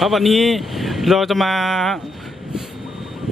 ครับวันนี้เราจะมา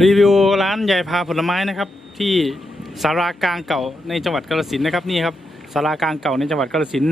รีวิวร้านยายพาผลไม้นะครับ ที่สารากลางเก่าในจังหวัดกาฬสินนะครับนี่ครับสารากลางเก่าในจังหวัดกาฬสิน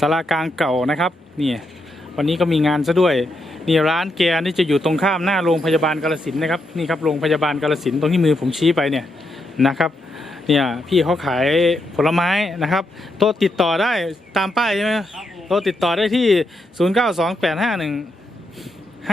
สารากลางเก่านะครับนี่วันนี้ก็มีงานซะด้วยนี่ร้านแกนี่จะอยู่ตรงข้ามหน้าโรงพยาบาลกาฬสินนะครับนี่ครับโรงพยาบาลกาฬสินตรงที่มือผมชี้ไปเนี่ยนะครับเนี่ยพี่เขาขายผลไม้นะครับ โต๊ะติดต่อได้ตามป้ายใช่ไหมครับผมโทรติดต่อได้ที่ 092851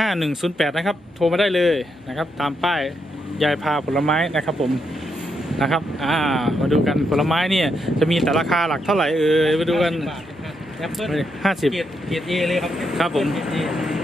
5108 นะครับ โทรมาได้เลยนะครับ ตามป้ายยายพาผลไม้นะครับผมนะครับ อ่า มาดูกันผลไม้เนี่ยจะมีแต่ราคาหลักเท่าไหร่เอ่ยมาดูกัน50บาทนะครับแอปเปิ้ลห้าสิบเกรดเกรดเอเลยครับครับผมเกรด A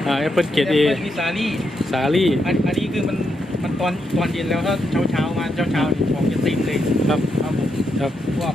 อ่าแอปเปิลเกรดเอแอปปิ้ลมีสาลี่สาลี่อันอันนี้คือมันมันตอนตอนเย็นแล้วถ้าเช้าเช้าๆมาเช้าเช้าๆของจะติ่มเลยครับครับผมครับพวก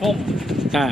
ส้มอ่า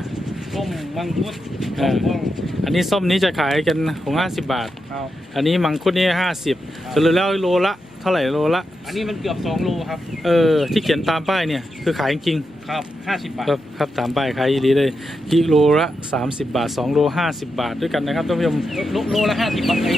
ส้มมังคุดเอส้มอม่วงอันนี้ส้มนี้จะขายกันของ50 บาท ครับ อันนี้มังคุดนี่50สรุปแล้วโลละเท่าไหร่โลละ อันนี้มันเกือบ2โลครับเออที่เขียนตามป้ายเนี่ยคือขายจริงครับ50บาทครับครับตามป้ายขายดีเลยกิโลละ 30 บาท 2 โล 50 บาทด้วยกันนะครับท่านผู้ชม โลโลละ50บาทไอ้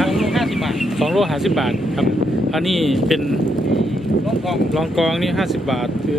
สองโล50บาท2โล50บาทครับ อันนี้เป็นน้องกองรองกองนี่50บาทคือ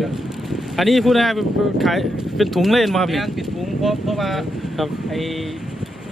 อันนี้พูดง่ายๆขายเป็นถุงเล่นมาครับไม่เนี่ยงั้นปิดถุง เพราะเพราะว่าครับไอ้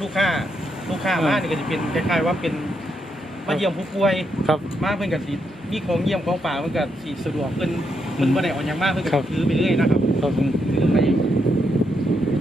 ลูกค้าลูกค้าอ่ามมาเนี่ยก็จะเป็นคล้ายๆว่าเป็นครัมาบเยี่ยมผู้ป่วยครับมาเพิ่นก็สิมีของเยี่ยมของฝากเพิ่นก็สิสะดวกเพิ่นเพิ่นบ่ได้เอาหยังมาเพิ่นครัก็บถือไปเรื่อยนะครับครับผมถือไป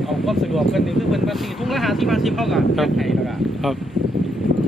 เอาความสะดวกเพิ่นนี่คือเพิ่นมาซื้อถุงละ50 50เฮาก็ครัแยบกให้แล้วก็ครับ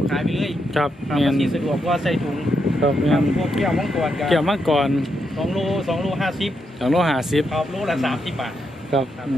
ขายไปเรื่อยครับครับเมียมันนสิสะดวกกว่าใส่ถุงครับเมีคยรับนพวกเกี่ยวมังกรก็เกี่ยวมาก่อน2โล2โล50สองโลห้าสิบครับโลละ30บาท ครับครับ อื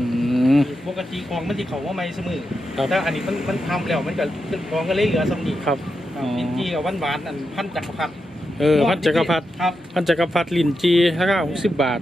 ม ปกติของมันสิเข้าว่าไม่เสมอครับ แต่อันนี้มันมันทำแล้วมันก็เป็นของก็เลยเหลือสำนีครับครับลิ้นจี่กับหวานๆอันพันจักรพรรดิเออพันจักรพรรดิครับพันจักรพรรดิลินจีราคา60บาท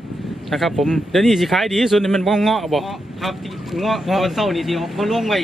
นะครับผมเดี๋ยวนี้สิขายดีที่สุดนี่มันบ้องเงาะบอก เงาะครับที่เงาะเงาะตอนเศร้านี่สิเขาล่วงไว้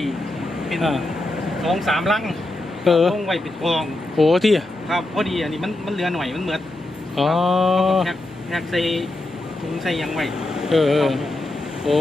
เป็นอ่าสองสามลังเออล่วงไว้เป็นกอง โอ้ที่ครับพอดีอันนี้มันมันเหลือหน่อยมันเหมือนอ๋อเขาก็แพ็คแพ็คใส่ถุงใส่หยังไว้เออเออ โอ้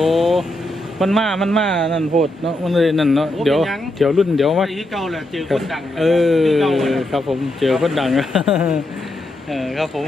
มันมา มันมา นั่นโพดเนาะ มันเลยนั่นเนาะเดี๋ยวเดี๋ยวรุ่นเดี๋ยวมาใส่ที่เก่าแหละเจอคครับนดังเออคือเก่าแหละครับผม เจอคนดัง เออครับผม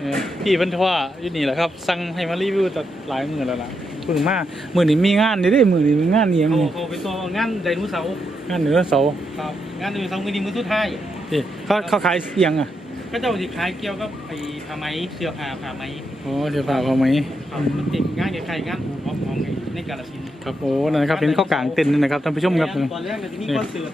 เออพี่เพิ่นว่าอยู่นี่แหละครับ สั่งให้มารีวิวแต่หลายมื้อแล้วล่ะเพิ่งมามื้อนี้มีงานนี่เด้มื้อนี้มีงานนี่ยังเขามีเขาเป็นตัวงานไดโนเสาร์งานเหนือเสาร์ครับงานไดโนเสาร์มือนี้มือสุดท้ายนี่เขาเขาขายเสียงอะ ก็เจ้าสิขายเกี่ยวกับไอ้ผ้าไหมเสื้อผ้าผ้าไหมอ๋อเสื้อผ้าเขาไหมครับมันติดงานคล้ายๆงานอู่ของของไอ้ในกาฬสินธุ์ครับโอ้นั่นนะครับเป็นข้าวกลางเต็นท์นี่นะครับท่านผู้ชมครับตอนแรกมันจะมีคอนเสิร์ต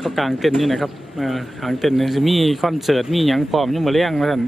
เขากลางเต็นท์นี่นะครับเอ่อกลางเต็นท์นี่สิมีคอนเสิร์ตมีหยังพร้อมยังมาเลี้ยงมาท่าน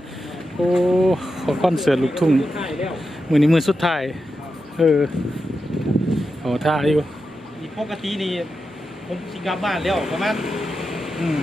โอ้ขอคอนเสิร์ตลูกทุ่งสุดท้ายแล้วมือนี้มือสุดท้าย เออโอ้ท่าอยู่อีกปกตินี่ผมสิกลับบ้านแล้วประมาณอืม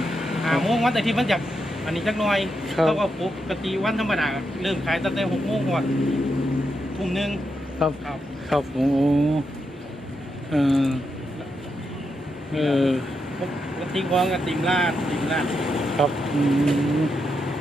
หาโมงวันแต่ที่มันจาก อันนี้จักหน่อยครับ เท่ากับปกติวันธรรมดาเริ่มขายตั้งแต่หกโมงก่อนทุ่มหนึงครับ ครับครับโอ้เออเออปกติของกับติมลาดติมลาดครับอืม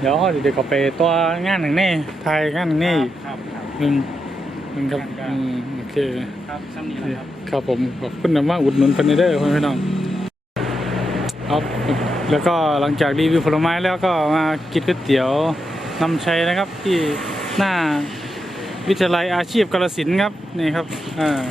เดี๋ยวเดี๋ยวเขาไปตัวงานหนึ่งแน่ไทยงานหนึ่งแน่อีกครับครับ หนึ่งหนึ่งครับครับอืมโอเค ครับซ้ำนี่แหละครับ ครับผมขอบคุณนะมากอุดหนุนเฟอร์นิเจอร์คุณพี่น้อง ครับแล้วก็หลังจากรีวิวผลไม้แล้วก็มากินก๋วยเตี๋ยวนำชัยนะครับ ที่หน้าวิทยาลัยอาชีพกาลสินครับนี่ครับอ่า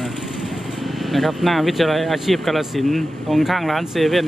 นะครับหน้าวิทยาลัยอาชีพกาลสินตรงข้างร้านเซเว่น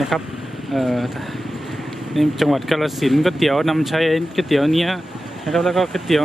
นะครับเอ่อในจังหวัดกาลสินก๋วยเตี๋ยวนำชัยก๋วยเตี๋ยวเนี้ยนะครับแล้วก็ก๋วยเตี๋ยว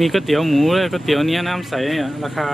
มีก๋วยเตี๋ยวหมูเลยก๋วยเตี๋ยวเนี้ยน้ำใส่ราคา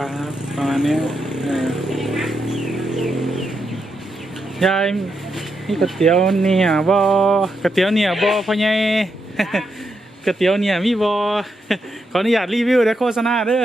ประมาณนี้ ยเออยายนี่ก๋วยเตี๋ยวเนี่ยบ่ก๋วยเตี๋ยวเนี่ยบ่พ่อใหญ่ก๋วยเตี๋ยวเนี่ยมีบ่ขออนุญาตรีวิวเด้อโฆษณาเด้อ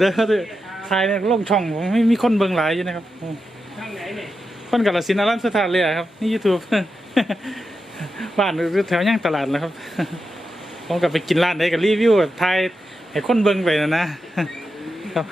เด้อเด้อถ่ายในลงช่องผมไม่มีคนเบิ่งหลายอยู่นะครับข้างไหนเนี่ยคนกาลสินธุ์อรันสถานเลยอะครับนี่ยูทูบบ้านอยู่แถวย่างตลาดนะครับผมกลับไปกินร้านไหนกับรีวิวแบบไทยให้คนเบิ่งไปนะนะครับ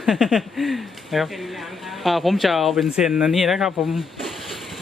นะครับเป็นยางครับอ่าผมจะเอาเป็นเซนอันนี้นะครับผม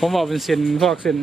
ผมเอาเป็นเซนพวกเซน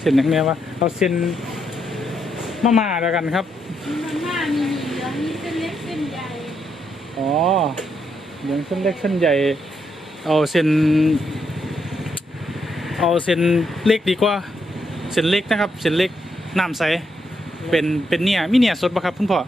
เซนอย่างเนี้ยวะเอาเซนมาม่าแล้วกันครับมันหน้ามีเหลืองมีเส้นเล็กเส้นใหญ่อ๋ออย่างเส้นเล็กเส้นใหญ่ เอาเส้นเอาเส้นเล็กดีกว่าเส้นเล็กนะครับเส้นเล็กน้ำใสเป็นเป็นเนี่ยมีเนี่ยสดปะครับคุณพ่อ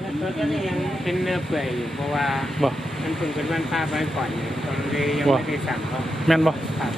แล้วก็ยังเป็นเนื้อเปื่อยอยู่เพราะว่าบ่มันเพิ่งเป็นวันป้าไปก่อนเนี่ยตอนเลยยังว่าไม่ได้สั่งเขาแม่นบ่ครับ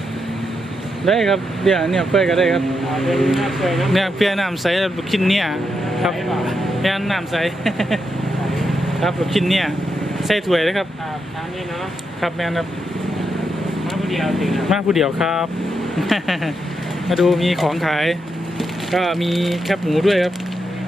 ได้ครับเนี่ยเนี่ยเปื่อยก็ได้ครับเอาเป็นเนื้อเปื่อยเนาะเนี่ยเปียน้ำใสแล้วลูกชิ้นเนี่ยครับแม่นน้ำใส ครับลูกชิ้นเนี่ยใส่ถ้วยนะครับครับทางนี้เนาะครับแม่นครับมาผู้เดียวจริงครับมาผู้เดียวครับ มาดูมีของขาย ก็มีแคบหมูด้วยครับ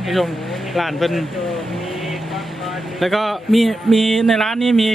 ผู้ชมร้านเป็นมีป๊อปคอร์นมีแล้วก็มีมีในร้านนี้มี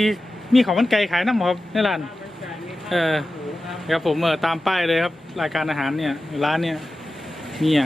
มีของมันไก่ขายน้ำหมครับในร้านข้าวมันไก่มีเอข้าวอหมู ครับครับผมเออตามป้ายเลยครับ รายการอาหารเนี่ยร้านเนี่ยเนี่ย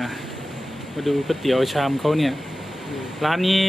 มาดูก๋วยเตี๋ยวชามเขาเนี่ย ร้านนี้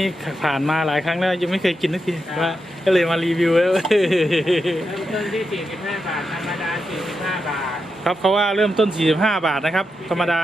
ผ่านมาหลายครั้งแล้วยังไม่เคยกินสักทีว่าก็เลยมารีวิวแล้วเริ่มต้นที่ 45 บาท ธรรมดา 45 บาท ครับเขาว่าเริ่มต้น 45 บาทนะครับ ธรรมดา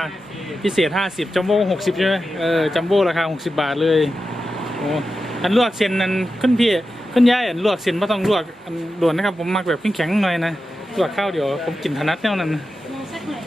พิเศษ 50จัมโบ้60 ใช่ไหมเออจัมโบ้ราคา 60 บาทเลยโอ้อันลวกเส้นนั้นขึ้นพี่ขึ้นย้ายอันลวกเส้นไม่ต้องลวกอันด่วนนะครับผมมักแบบแข็งๆหน่อยนะ ลวกข้าวเดี๋ยวผมกินถนัดแนวนั้นมองสักหน่อย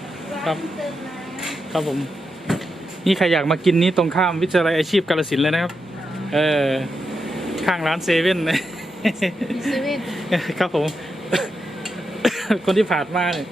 ครับเติมน้ครับผม นี่ใครอยากมากินนี่ตรงข้ามวิทยาลัยอาชีพกาลสินธุ์เลยนะครับ เออ ข้างร้านเซเว่นเลยำมีเซเว่นครับผม คนที่ผ่านมาเนี่ย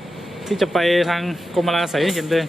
ที่จะไปทางกรมราใสยเห็นเลย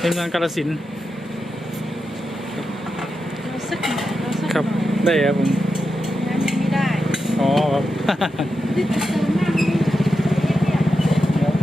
ในเมืองกาลสินธุ์เราสักหน่อยเราสักหครับน่อยได้ครับผมน้ำยังไม่ได้ อ๋อครับ นี่จะเติมน้ำนี่เรียบ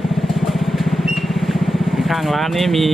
ข้างร้านนี้มี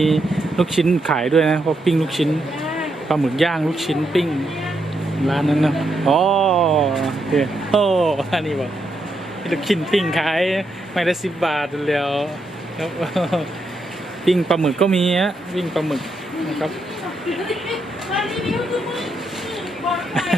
ลูกชิ้นขายด้วยนะเพราปิ้งลูกชิ้นปลาหมึกย่างลูกชิ้นปิ้งร้านนั้นนะอ๋อโอเคโอ้อนนี้บอกมีลูกชิ้นปิ้งขายไม่ได้สิบบาทแล้วครับปิ้งปลาหมึกก็มีฮะปิ้งปลาหมึกนะครับไป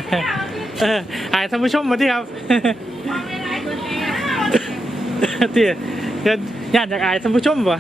ไม่เอาที่เอออายท่านผู้ชมมาที่ครับเบอร์แล้วที่ญาติจากอายท่านผู้ชมปะ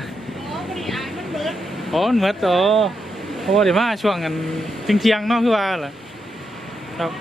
อ๋อเหมือนอ๋อเพราะว่าเดี๋ยวมาช่วงกันเที่ยงเนาะคือว่าล่ะครับ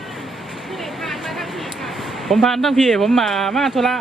ผู้นมาทั้งทีค่ะผมผ่านทั้งพี่ผมมามาธุระ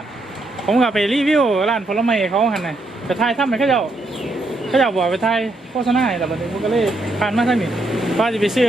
ผมก็ไปรีวิวร้านผลไม้เขาหันน่ะไปถ่ายทำให้เขาเจ้าเขาเจ้าบอกไปถ่ายโฆษณาแต่บัดนี้ผมก็เลยผ่านมาทางนี้ว่าจะไปซื้อ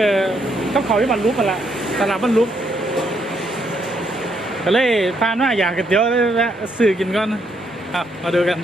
กับเขาที่บรรลุกันละตลาดบรรลุก็เลยผ่านมาอยากก๋วยเตี๋ยวเลยแวะซื้อกินก่อนครับมาดูกัน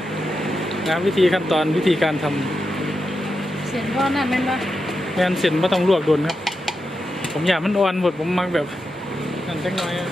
นะวิธีขั้นตอนวิธีการทำ เสียงพ่อนั่นแม่นปะไม่งั้นเส้นไม่ต้องลวกโดนครับ ผมอยากมันอ่อนหมดผมมักแบบนั่นจักหน่อยอะ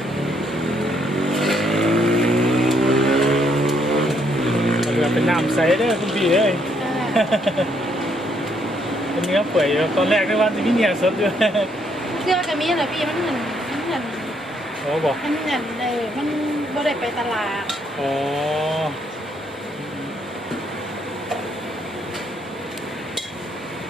เอาเรือเป็นน้ำใสเด้อคุณพี่เอ้ย เป็นเนื้อเปื่อยอยู่ตอนแรกนึกว่าจะมีเนื้อสดอยู่ เสื้อกับมีเหรอพี่มันเหมือนมันเหมือนโอ้บอกมันเหมือนเออมันบ่ได้ไปตลาด อ๋ออื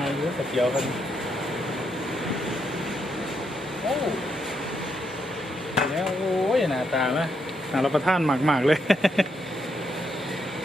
มาดูก๋วยเตี๋ยวกันโอ้แล้วโอ้ยหน้าตาไหมน่ารับประทานมากๆเลย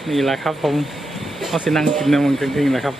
นี่แหละครับผมเอาสินั่งกินในมันกึ่งๆแหละครับ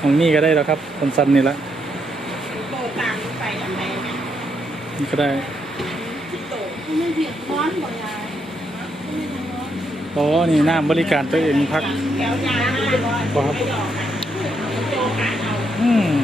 ของนี่ก็ได้แล้วครับสันนี่ละโตต่างไปอันไหนนี่ก็ได้ไม่เพียงร้อนบ่ยายไม่เพียงร้อนอ๋อนี่น้ำบริการตัวเองพักแถวยาร้อครับ อืม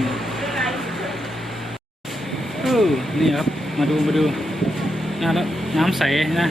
เออนี่ครับ มาดูมาดูน่าแล้วน้ำใสนะ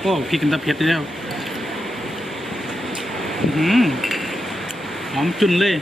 โอ้พริกกันตะเพียดแล้วอื้อหือหอมจุนเลย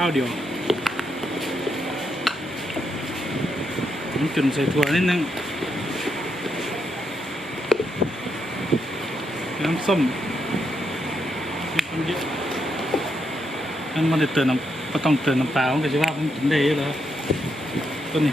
ข้าวเดียวหอมจุนใส่ถั่วนิดนึง น้ำส้มมีคนเยอะนั่นมันจะเติมน้ำก็ต้องเติมน้ำปลาก็จะว่าผมกินได้เยอะแล้วต้นนี้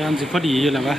ยานสิพอดีอยู่แล้ววะ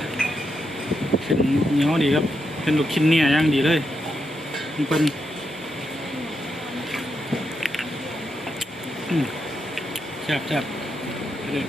เป็นเหนียวดีครับ เป็นลูกชิ้นเนี่ยย่างดีเลยมันเป็นอืม แซ่บแซ่บไปเลย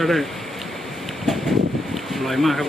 ช่ได้อร่อยมากครับ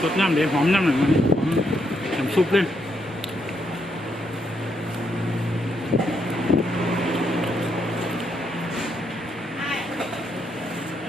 สดน้ำเดี๋ยวหอมน้ำหน่อยมันหอมน้ำซุปเลย ไอ้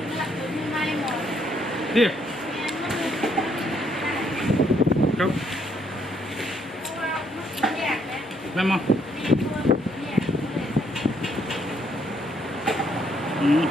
เลือดตัวที่ไม่หมด นี่ แม่มันเลย ครับ เพราะว่ามันแยกแล้ว แม่มา แม่ตัวแยกเลย อืม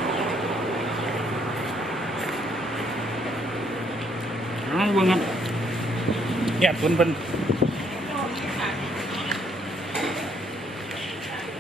เอาเบิ่งครับแยกคนเป็น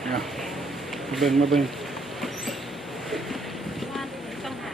เอามาเบิ่งมาเบิ่งว่าต้องหา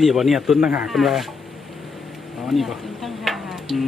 นี่บ่เนี่ยตุ้นต่างหากคนว่าอ๋อนี่บ่ต้องหาอื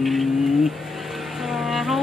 มเพราะว่าเขา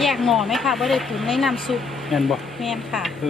แยกหมอไหมค่ะว่าได้ตุ๋นในน้ำซุปแม่นบ่แม่นค่ะ เอ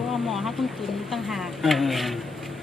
อ ต้องตุ๋นต่างหากเออ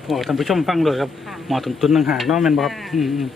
พอท่านผู้ชมฟังเลยครับค่ะ หมอตุนตุนต่างหากเนาะแม่นบ่ครับค่ะ อืมอืม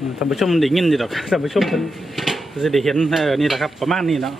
อืมท่านผู้ชมได้ยินอยู่ดอก ท่านผู้ชมเพิ่นจะได้เห็นเออนี่แหละครับ ประมาณนี้เนาะ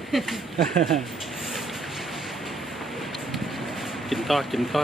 กินต่อกินต่อ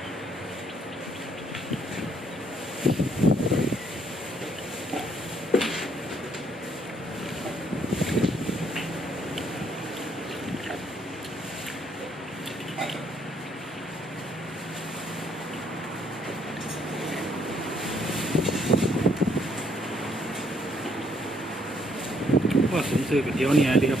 ว่าสมซื้อก๋ว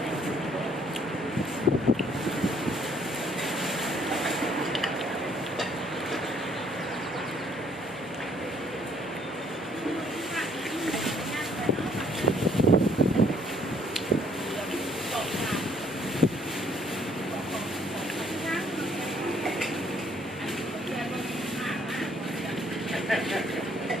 ยเตี๋ยวเนี่ยดีครับ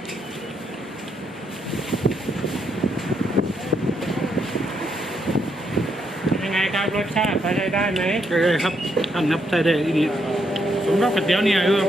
ยังไงครับรสชาติพอใช้ได้ไหมเออครับท่านครับใช่ได้ที่นี่สมรับก๋วยเตี๋ยวเนี่ยคือ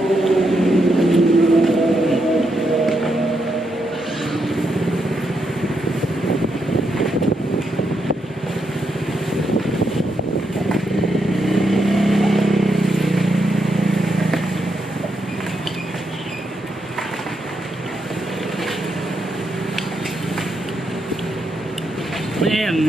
ไม่ใช่อัน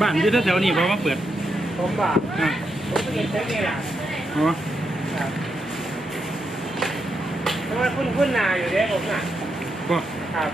บ้านที่แถวๆนี้เพราะว่าเปิดผมบอกอะผมไปกินเซ็ตนี่แหละอ๋อครับเพราะว่าคุณคุณนาอยู่เด้ผมน่ะก็ครับ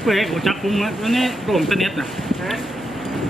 เพื่อให้กูจักปุ้งนะแล้วนี่โรงเทนเน็ตนะฮะ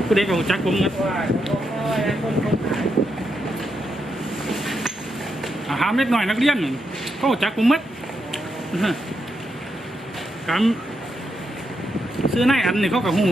เพื่อให้กูจักปุ้งนะว่าผมก็ว่าคุณคุณขายอาหารเล็กหน่อยนักเรียนนั่นเขาจักปุ้งมัดอการ ซื้อในอันนี่เขากับหู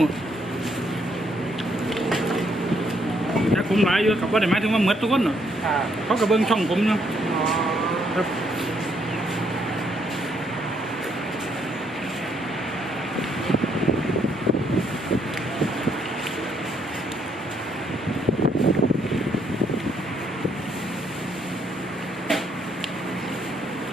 แต่ผมหลายอยู่กับว่าได้หมายถึงว่าเหมือนทุกคนเนาะครับเขากับเบิ้งช่องผมเนาะอ๋อครับ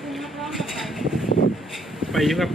คุณนักร้องกับไป ไป อยู่ครับ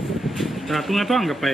ตลาดทุ่งนาท่องกับไป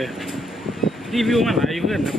รีวิวมาหลายอยู่เพื่อนครับ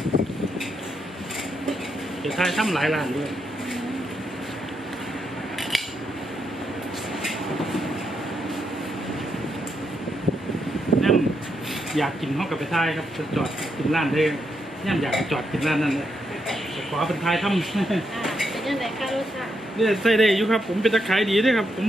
เดี๋ยวทายทำหลายร้านด้วยนั่นอยากกินห้องกับไปทายครับจะจอดกินร้านเด้ย่ำอยากจอดกินร้านนั่นเลยขอเป็นทายทำอ่าเป็นยังไงคะรสชาติเนี่ยใส่ได้อยู่ครับ ผมเป็นตะขายดีเด้วยครับ ผม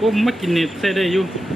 ผมมากินเนี่ยใส่ได้อยู่ผมเนี่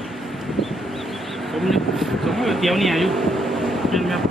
ยส มมติว่าเตี๋ยวเนี่ยอยู่เห็นไหมครับ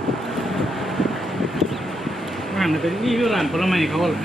ร้านน่ะเป็นนี่อยู่ร้านผลไม้เขาแหละ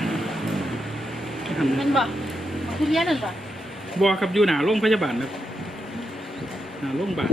อันมันั้นนบอกทุเรียนนั่นบอกบัวครับอยู่หน้าโรงพยาบาลครับหน้าโรงพยาบาล